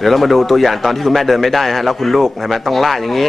เดี๋ยวเรามาดูตัวอย่างตอนที่คุณแม่เดินไม่ได้ฮะแล้วคุณลูกเห็นไหมต้องลากอย่างนี้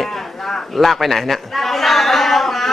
ลากไปไหนเนี่ยลากไปลากไปห้องน้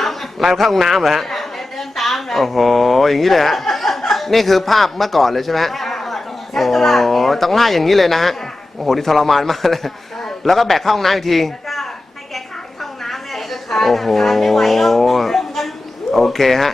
ลากเข้าห้องน้ำเหรอฮะำเดินตามเลยโอ้โหอย่างนี้เลยฮะนี่คือภาพเมื่อก่อนเลยใช่ไหมฮะโอ้ต้องลากอย่างนี้เลยนะฮะโอ้โหนี่ทรมานมากเลยแล้วก็แบกเข้าห้องน้ำอีกทีแล้วก็ให้แกขายเข้าห้องน้ำเนี่ยโอ้โหโอเคฮะ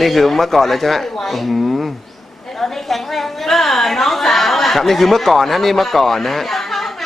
นี่คือเมื่อก่อนเลยใช่ไหมอื้อหือตอนนี้แข็งแรงเลยเออน้องสาวอะครับนี่คือเมื่อก่อนนะนี่เมื่อก่อนนะฮะ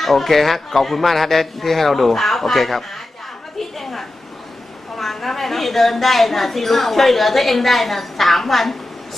โอเคฮะ ขอบคุณมากนะฮะได้ที่ให้เราดู โอเคครับ อาทิตย์เองอะประมาณนั้นแม่เนาะที่เดินได้นะที่ลูกช่วยเหลือตัวเองได้นะสามวัน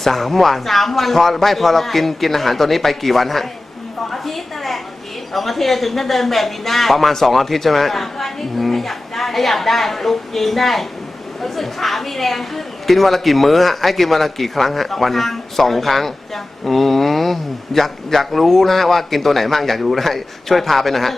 สามวัน สามวันพอไม่พอเรากินกินอาหารตัวนี้ไปกี่วันฮะ สองอาทิตย์นั่นแหละสองอาทิตย์ถึงจะเดินแบบนี้ได้ประมาณสองอาทิตย์ใช่ไหม สามวันนี่คือขยับได้ขยับได้ลูกยืนได้ รู้สึกขามีแรงขึ้นกินวันละกี่มื้อฮะไอ้กินวันละกี่ครั้งฮะ วันสองครั้ง จ้ะอืมอยากอยากรู้นะฮะว่ากินตัวไหนบ้างอยากรู้นะช่วยพาไปหน่อยฮะ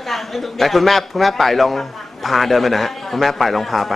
แต่คุณแม่คุณแม่ป่ายลองพาเดินไปหน่อยฮะคุณแม่ป่ายลองพาไป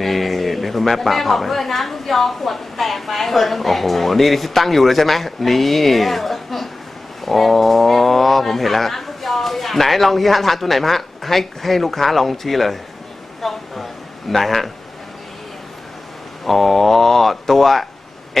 นี่นี่คุณแม่แม่ป่าบพาอกไปด้วยนะลูกยอขวดแตกไปโอ้โห นี่ที่ตั้งอยู่เลยใช่ไหมนี่อ๋อผมเห็นแล้วฮะน้ำลูกยออย่างไหนลองที่ฮะทานตัวไหนมาฮะให้ให้ลูกค้าลองชี้เลยต้องไหนฮะ อ๋อ ตัว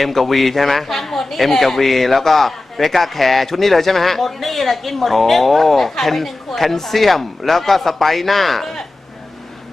M กับ V ใช่ไหม ทั้งหมดนี่ M กับ V แล้วก็เวก้าแคร์ชุดนี้เลยใช่ไหมฮะ หมดนี่แหละกินหมดโอ้เนี่ยแคนแคนเซียมแล้วก็สไปน่า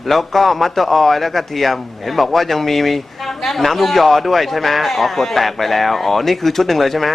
แล้วก็มัตเตอร์ออยล์แล้วก็เทียม เห็นบอกว่ายังมีมี น้ำลูกยอด้วยใช่ไหมอ๋อกดแตกไปแล้ว อ๋อ นี่คือชุดหนึ่งเลยใช่ไหม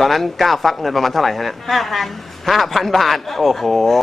ตอนนั้นกล้าฟักเงินประมาณเท่าไหร่ฮะเนี่ยห้าพันห้าพันบาท โอ้โห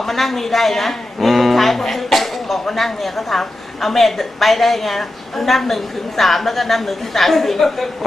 มานั่งนี่ได้นะอืม ลูกชายคนที่เคยอุ้มบอกมานั่งเนี่ยเขาถามเอาแม่ไปได้ไงคือนับหนึ่งถึงสามแล้วก็นับหนึ่งถึงสามสี่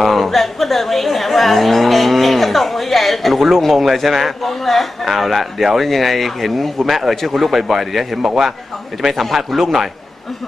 อ๋อ แต่ก็เดินมาเองนะว่าอืมแกแกก็ตกหัวใหญ่เลยลูกคุณลูกงงเลยใช่ไหมงงเลยเอาละเดี๋ยวยังไงเห็นคุณแม่เอ่ยชื่อคุณลูกบ่อยๆเดี๋ยวเห็นบอกว่าเดี๋ยวจะไปสัมภาษณ์คุณลูกหน่อย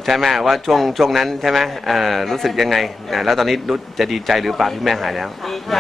ใช่ไหมว่าช่วงช่วงนั้นใช่ไหมเอ่อรู้สึกยังไงอ่าแล้วตอนนี้รู้จะดีใจหรือเปล่าที่แม่หายแล้ว ดีใจ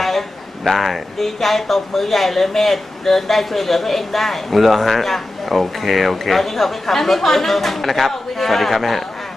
ได้ดีใจตบมือใหญ่เลยแม่เดินได้ช่วยเหลือตัวเองได้เหรอฮะ จ้ะโอเค โอเค ตอนนี้เขาไปขับแล้วรมีถพออยู่นั่งเมืองทางนะครับวิดีโอสวัสดีครับแม่อ่า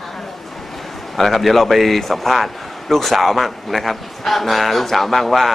เอาละครับเดี๋ยวเราไปสัมภาษณ์ลูกสาวบ้างนะครับนะลูกสาวบ้างว่า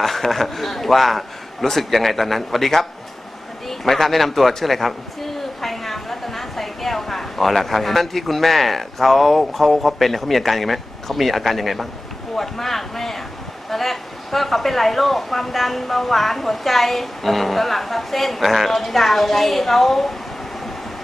ว่ารู้สึกยังไงตอนนั้นสวัสดีครับ สวัสดีค่ะไม่ทราบแนะนำตัวชื่ออะไรครับ ชื่อภัยงามรัตนใสแก้วค่ะ อ๋อเหรอครับนั่นที่คุณแม่เขาเขาเขาเป็นเนี่ยเขามีอาการยังไงไหมเขามีอาการยังไงบ้าง ปวดมากแม่อะตอนแรกก็เขาเป็นหลายโรคความดันเบาหวานหัวใจกระดูกสันหลังทับเส้นอ่าฮะ ตอนดาวที่เขา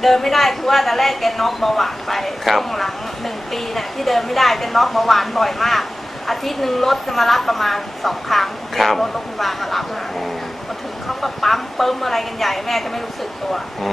เดินไม่ได้คือว่าตอนแรกแกน็อกเบาหวานไปครับ ช่วงหลังหนึ่งปีเนี่ยที่เดินไม่ได้แกน็อกเบาหวานบ่อยมาก อาทิตย์หนึ่งรถจะมารับประมาณสองครั้งครับรถโรงพยาบาลมารับมา อืมพอถึงเขาก็ปั๊มเปิ้มอะไรกันใหญ่แม่จะไม่รู้สึกตัวอื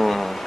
ม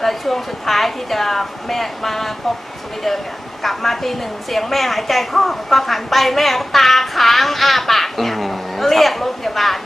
แล้วช่วงสุดท้ายที่จะแม่มาพบสุวิเดิมเนี่ยกลับมาตีหนึ่งเสียงแม่หายใจคล่องก็หันไปแม่ก็ตาค้างอ้าปากเนี่ยอืมก็เรียกรถพยาบาล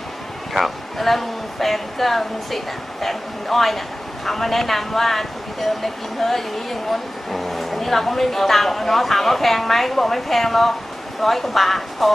ครับ แล้วลุงแฟนก็ลุงสิทธิ์อะแฟนคุณอ้อยเนี่ยเขามาแนะนำว่าสุวิเดิมในกินเธอะอย่างนี้อย่างง้น อืมอันนี้เราก็ไม่มีตังค์เนาะถามว่าแพงไหมก็บอกไม่แพงหรอกร้อยกว่าบาท พอ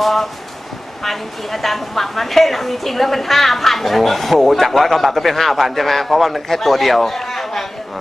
มาจริงๆอาจารย์สมบัติมาแนะนำจริงๆแล้วมันห้าพันโอ้โหจากร้อยกว่าบาทก็เป็นห้าพันใช่ไหมเพราะว่ามันแค่ตัวเดียวอ่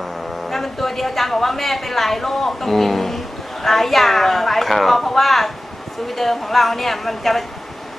านั่นมันตัวเดียวอาจารย์บอกว่าแม่เป็นหลายโรคต้องกินอืมหลายอย่างหลายครัตับวเพราะว่าสูวิเดิมของเราเนี่ยมันจะ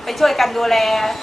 ไปช่วยกันดูแล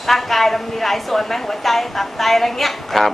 ร่างกายเรามีหลายส่วนไหมหัวใจตับไตอะไรเงี้ยครับ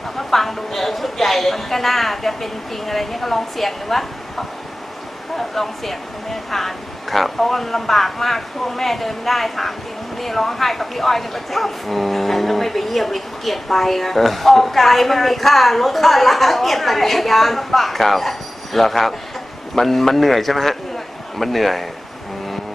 เราก็ฟังดูเดี๋ยวชุดใหญ่เลยมันก็น่าจะเป็นจริงอะไรเงี้ยก็ลองเสี่ยงดูว่าก็ลองเสี่ยงคุณแม่ทาน ครับเพราะมันลำบากมากช่วงแม่เดินไม่ได้ถามจริงนี่ร้องไห้กับพี่อ้อยเป็นประจำอืม ฉันก็ไม่ไปเยี่ยมเลยขี้เกียจไปอะเออออกไกลมันมีค่ารถค่าลาเกียจปั่นจักรยานลำบากครับแล้วครับ มันมันเหนื่อยใช่ไหมฮะมันเหนื่อยอืม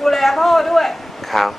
ดูแลพ่อด้วยครับ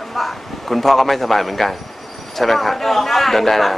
ลำบากคุณพ่อก็ไม่สบายเหมือนกัน ใช่ไหมครับ พ่อเดินได้ เดินได้แล้ว